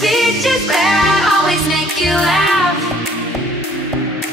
beaches where I always make you laugh.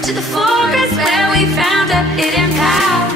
To the forest where we found a hidden path.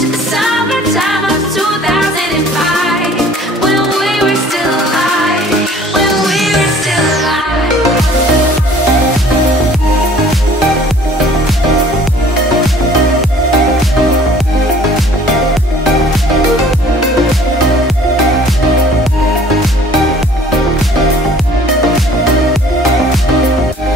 To the summertime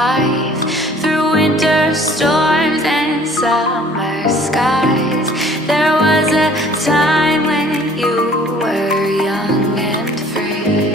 through winter storms and summer skies. There was a time when you were young and free.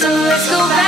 So let's go back.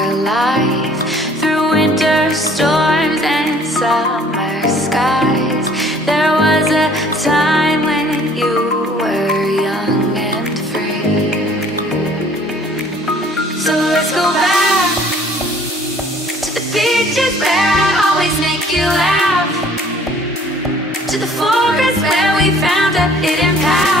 to the forest where we found a hidden power.